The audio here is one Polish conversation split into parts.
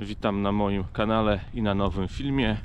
Witam na moim kanale i na nowym filmie.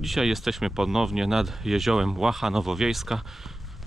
Dzisiaj jesteśmy ponownie nad jeziorem Łacha Nowowiejska.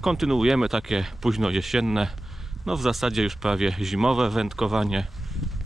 Kontynuujemy takie późno jesienne, no w zasadzie już prawie zimowe wędkowanie.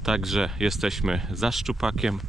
Także jesteśmy za szczupakiem.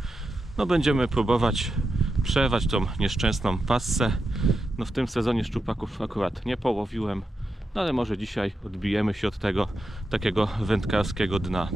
No będziemy próbować przerwać tą nieszczęsną passę. No w tym sezonie szczupaków akurat nie połowiłem, no ale może dzisiaj odbijemy się od tego takiego wędkarskiego dna.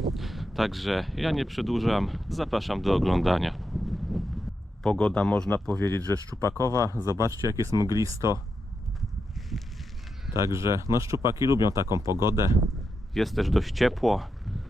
Także ja nie przedłużam, zapraszam do oglądania. Pogoda można powiedzieć, że szczupakowa. Zobaczcie jak jest mglisto. Także no szczupaki lubią taką pogodę. Jest też dość ciepło.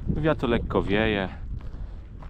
Wiatr lekko wieje.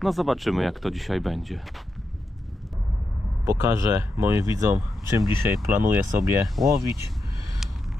No zobaczymy jak to dzisiaj będzie. Pokażę moim widzom czym dzisiaj planuję sobie łowić.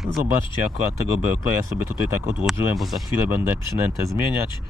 Zobaczcie, akurat tego beokleja sobie tutaj tak odłożyłem, bo za chwilę będę przynętę zmieniać.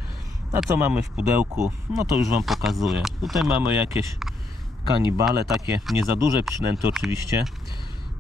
A co mamy w pudełku? No to już Wam pokazuję. Tutaj mamy jakieś kanibale, takie nie za duże przynęty oczywiście.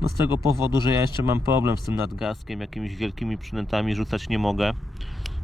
No z tego powodu, że ja jeszcze mam problem z tym nadgarstkiem, jakimiś wielkimi przynętami rzucać nie mogę.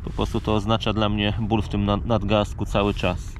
Po prostu to oznacza dla mnie ból w tym nad- nadgarstku cały czas.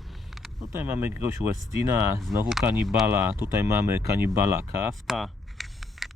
Tutaj mamy jakiegoś Westina, znowu kanibala, tutaj mamy kanibala Crafta.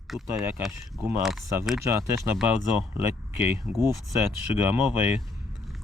Tutaj jakaś guma od Savage'a, też na bardzo lekkiej główce 3 gramowej.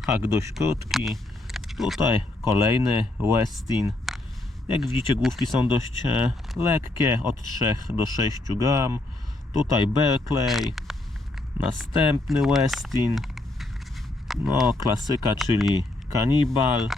Hak dość krótki. Tutaj kolejny Westin. Jak widzicie główki są dość e, lekkie, od 3 do 6 gram. Tutaj Berkeley. Następny Westin. No klasyka, czyli Kanibal.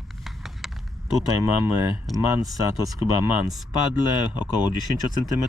Tutaj mamy Mansa, to jest chyba Mans Paddler, około 10 cm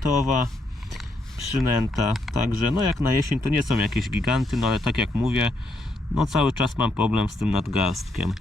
przynęta. Także no jak na jesień to nie są jakieś giganty, no ale tak jak mówię, no cały czas mam problem z tym nadgarstkiem.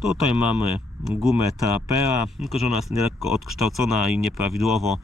Tutaj mamy gumę Trapera, tylko że ona jest lekko odkształcona i nieprawidłowo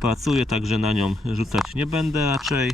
pracuje, także na nią rzucać nie będę raczej.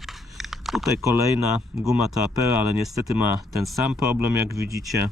Tutaj kolejna guma Trapera, ale niestety ma ten sam problem jak widzicie.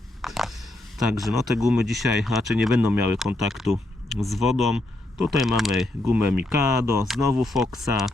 Także no te gumy dzisiaj raczej nie będą miały kontaktu z wodą. Tutaj mamy gumę Mikado, znowu Foxa.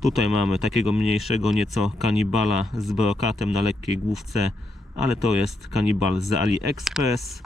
Tutaj mamy takiego mniejszego nieco kanibala z brokatem na lekkiej główce, ale to jest kanibal z AliExpress.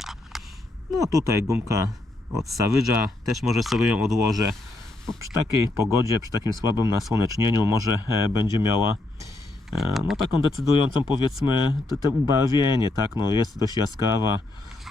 No tutaj gumka od Savage'a, też może sobie ją odłożę. Bo przy takiej pogodzie, przy takim słabym nasłonecznieniu może e, będzie miała e, no taką decydującą powiedzmy te, te ubarwienie, tak, no jest dość jaskrawa,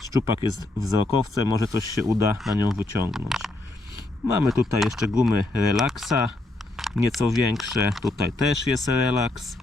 szczupak jest wzrokowcem, może coś się uda na nią wyciągnąć. Mamy tutaj jeszcze gumy Relaxa, nieco większe, tutaj też jest Relax,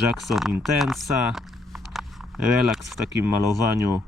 Jackson Intensa, Relax w takim malowaniu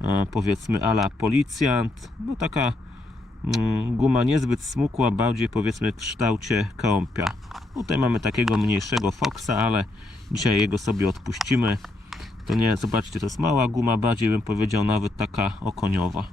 e, powiedzmy ala policjant, no taka mm, guma niezbyt smukła, bardziej powiedzmy w kształcie krąpia. Tutaj mamy takiego mniejszego Foxa, ale dzisiaj jego sobie odpuścimy. To nie, zobaczcie, to jest mała guma, bardziej bym powiedział nawet taka okoniowa.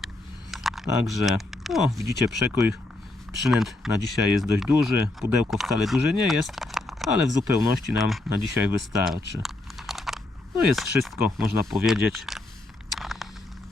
Także, no widzicie, przekrój przynęt na dzisiaj jest dość duży. Pudełko wcale duże nie jest, ale w zupełności nam na dzisiaj wystarczy. No jest wszystko, można powiedzieć.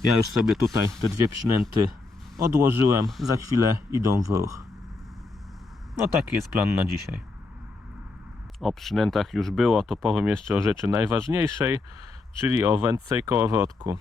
Ja już sobie tutaj te dwie przynęty odłożyłem. Za chwilę idą w ruch. No taki jest plan na dzisiaj. O przynętach już było, to powiem jeszcze o rzeczy najważniejszej, czyli o wędce i kołowrotku.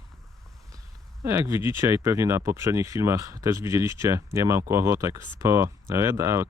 Jak widzicie i pewnie na poprzednich filmach też widzieliście, ja mam kołowrotek Spro Red Arc.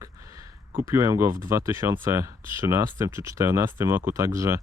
Kupiłem go w 2013 czy 2014 roku, także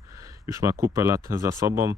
już ma kupę lat za sobą.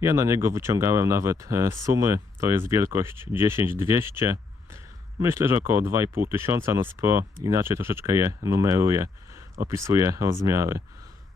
Ja na niego wyciągałem nawet e, sumy, to jest wielkość 10200. Myślę, że około 2,5 tysiąca, no Spro inaczej troszeczkę je numeruje, opisuje rozmiary.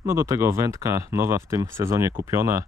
No do tego wędka nowa w tym sezonie kupiona.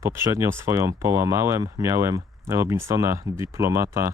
Poprzednią swoją połamałem, miałem Robinsona Diplomata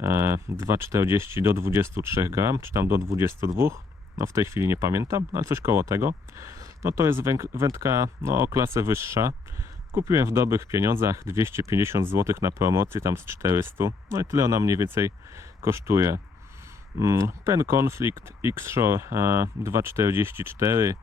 e, 2,40 do 23 gram, czy tam do 22. No w tej chwili nie pamiętam, ale coś koło tego. No to jest wędka no, o klasę wyższa. Kupiłem w dobrych pieniądzach 250 zł na promocji, tam z 400. No i tyle ona mniej więcej kosztuje. Mm, Pen Conflict X-Shore e, 2,44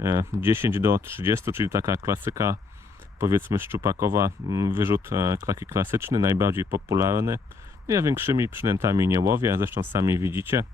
e, 10 do 30, czyli taka klasyka powiedzmy szczupakowa, mm, wyrzut e, taki klasyczny, najbardziej popularny. Ja większymi przynętami nie łowię, zresztą sami widzicie.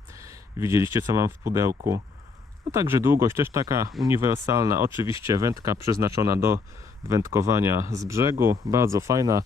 Widzieliście co mam w pudełku. No także długość też taka uniwersalna. Oczywiście wędka przeznaczona do wędkowania z brzegu. Bardzo fajna,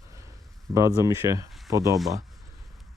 bardzo mi się podoba.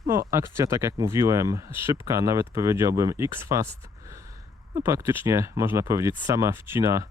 No, akcja, tak jak mówiłem, szybka, nawet powiedziałbym X-Fast. No, praktycznie można powiedzieć, sama wcina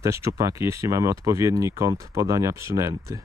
te szczupaki, jeśli mamy odpowiedni kąt podania przynęty.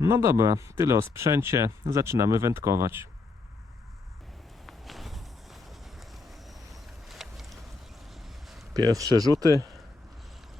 No dobra, tyle o sprzęcie. Zaczynamy wędkować. Pierwsze rzuty.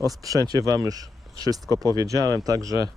O sprzęcie Wam już wszystko powiedziałem, także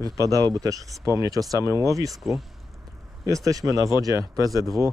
wypadałoby też wspomnieć o samym łowisku. Jesteśmy na wodzie PZW.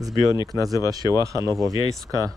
Zbiornik nazywa się Łacha Nowowiejska.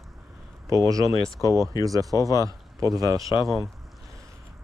Położony jest koło Józefowa pod Warszawą.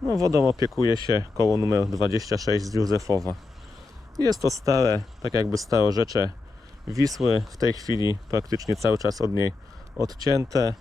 No, wodą opiekuje się koło numer 26 z Józefowa. Jest to stare, tak jakby starorzecze Wisły. W tej chwili praktycznie cały czas od niej odcięte.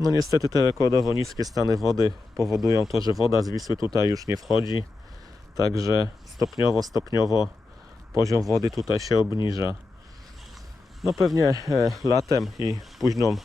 No niestety te rekordowo niskie stany wody powodują to, że woda z Wisły tutaj już nie wchodzi. Także stopniowo, stopniowo poziom wody tutaj się obniża. No pewnie e, latem i późną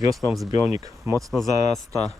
wiosną zbiornik mocno zarasta.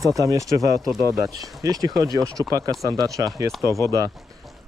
Co tam jeszcze warto dodać? Jeśli chodzi o szczupaka sandacza, jest to woda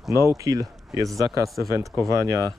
no kill, jest zakaz wędkowania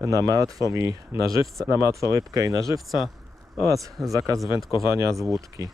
na martwą i na żywca, na martwą rybkę i na żywca oraz zakaz wędkowania z łódki.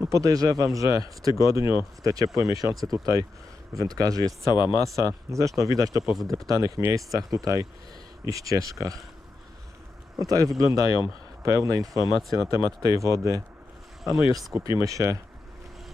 No podejrzewam, że w tygodniu, w te ciepłe miesiące tutaj wędkarzy jest cała masa. Zresztą widać to po wydeptanych miejscach tutaj i ścieżkach. No tak wyglądają pełne informacje na temat tej wody, a my już skupimy się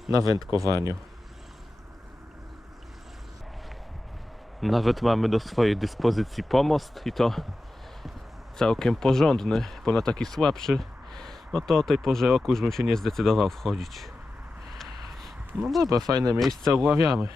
na wędkowaniu. Nawet mamy do swojej dyspozycji pomost i to całkiem porządny, bo na taki słabszy, no to o tej porze roku już bym się nie zdecydował wchodzić. No dobra, fajne miejsce obławiamy.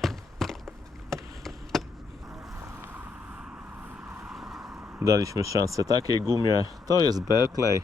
Daliśmy szansę takiej gumie. To jest Berkeley.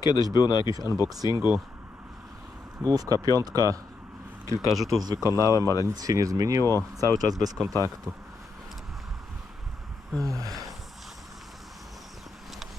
Kiedyś był na jakimś unboxingu. Główka piątka. Kilka rzutów wykonałem, ale nic się nie zmieniło. Cały czas bez kontaktu.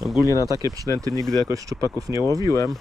Ogólnie na takie przynęty nigdy jakoś szczupaków nie łowiłem.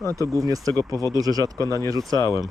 Ale to głównie z tego powodu, że rzadko na nie rzucałem.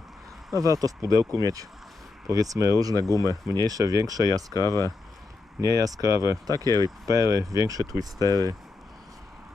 No warto w pudełku mieć powiedzmy różne gumy. Mniejsze, większe, jaskrawe nie jaskrawe, takie pery, większe twistery.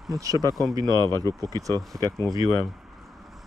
No trzeba kombinować, bo póki co, tak jak mówiłem,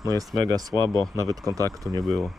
no jest mega słabo, nawet kontaktu nie było.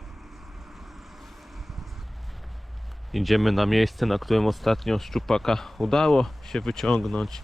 Idziemy na miejsce, na którym ostatnio szczupaka udało się wyciągnąć.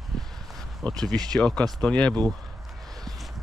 Oczywiście okaz to nie był.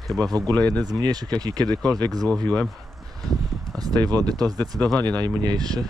Chyba w ogóle jeden z mniejszych, jaki kiedykolwiek złowiłem. A z tej wody to zdecydowanie najmniejszy.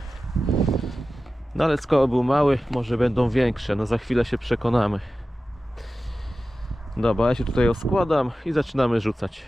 No ale skoro był mały, może będą większe. No za chwilę się przekonamy. Dobra, ja się tutaj oskładam i zaczynamy rzucać.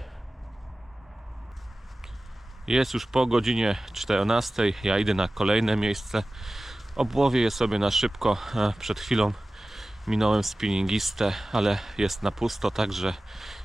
Jest już po godzinie 14. Ja idę na kolejne miejsce. Obłowię je sobie na szybko. E, Przed chwilą minąłem spinningistę, ale jest na pusto, także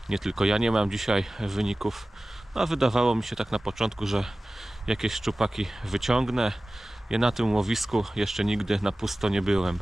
nie tylko ja nie mam dzisiaj wyników. A wydawało mi się tak na początku, że jakieś szczupaki wyciągnę. Ja na tym łowisku jeszcze nigdy na pusto nie byłem.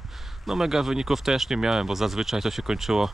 No mega wyników też nie miałem, bo zazwyczaj to się kończyło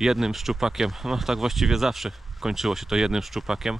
jednym szczupakiem. No tak właściwie zawsze kończyło się to jednym szczupakiem.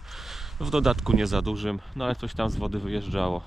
W dodatku nie za dużym, no ale coś tam z wody wyjeżdżało.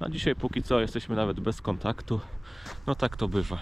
A dzisiaj póki co jesteśmy nawet bez kontaktu. No tak to bywa.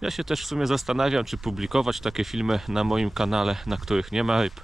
Ja się też w sumie zastanawiam, czy publikować takie filmy na moim kanale, na których nie ma ryb.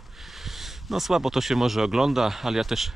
No słabo to się może ogląda, ale ja też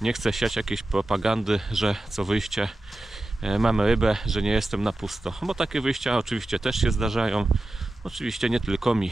nie chcę siać jakiejś propagandy, że co wyjście e, mamy rybę, że nie jestem na pusto. Bo takie wyjścia oczywiście też się zdarzają. Oczywiście nie tylko mi.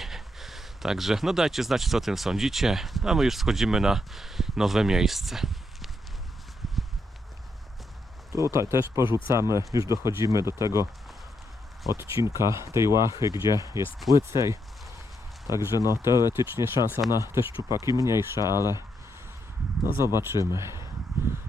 Także no dajcie znać co o tym sądzicie, a my już schodzimy na nowe miejsce. Tutaj też porzucamy, już dochodzimy do tego odcinka tej łachy, gdzie jest płycej. Także no teoretycznie szansa na te szczupaki mniejsza, ale no zobaczymy.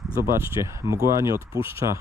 Zobaczcie, mgła nie odpuszcza.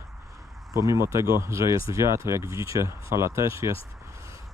Pomimo tego, że jest wiatr, jak widzicie, fala też jest,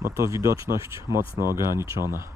no to widoczność mocno ograniczona.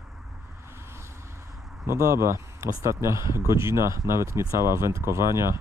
No dobra, ostatnia godzina, nawet niecała wędkowania.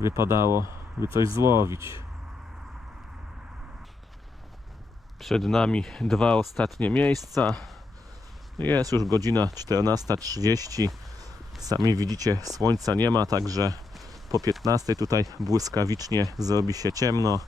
Wypadało, by coś złowić. Przed nami dwa ostatnie miejsca. Jest już godzina 14.30. Sami widzicie, słońca nie ma, także po 15 tutaj błyskawicznie zrobi się ciemno.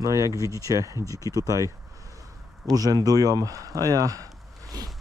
No jak widzicie, dziki tutaj urzędują, a ja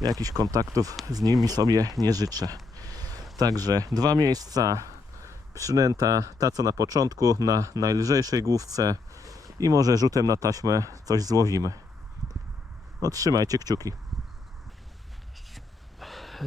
jakichś kontaktów z nimi sobie nie życzę. Także dwa miejsca, przynęta, ta co na początku, na najlżejszej główce i może rzutem na taśmę coś złowimy. No trzymajcie kciuki.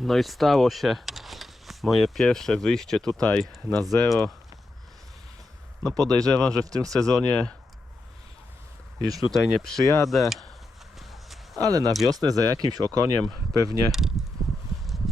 No i stało się moje pierwsze wyjście tutaj na zero. No podejrzewam, że w tym sezonie już tutaj nie przyjadę, ale na wiosnę za jakimś okoniem pewnie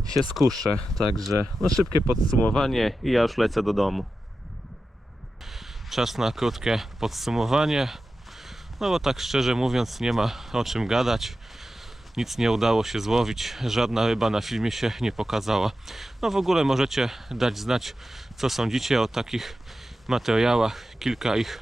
się skuszę. Także no szybkie podsumowanie i ja już lecę do domu. Czas na krótkie podsumowanie. No bo tak szczerze mówiąc nie ma o czym gadać. Nic nie udało się złowić, żadna ryba na filmie się nie pokazała. No w ogóle możecie dać znać co sądzicie o takich materiałach. Kilka ich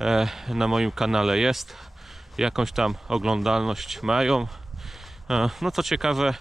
e, na moim kanale jest. Jakąś tam oglądalność mają. E, no co ciekawe,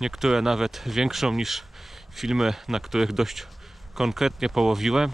niektóre nawet większą niż filmy, na których dość konkretnie połowiłem.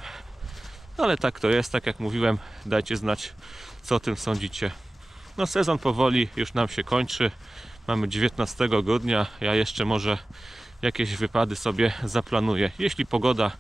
No ale tak to jest, tak jak mówiłem, dajcie znać co o tym sądzicie. No sezon powoli już nam się kończy. Mamy 19 grudnia. Ja jeszcze może jakieś wypady sobie zaplanuję. Jeśli pogoda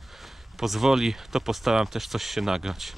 pozwoli, to postaram też coś się nagrać.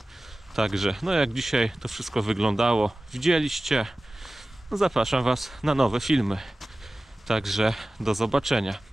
Także, no jak dzisiaj to wszystko wyglądało, widzieliście. No zapraszam Was na nowe filmy. Także do zobaczenia.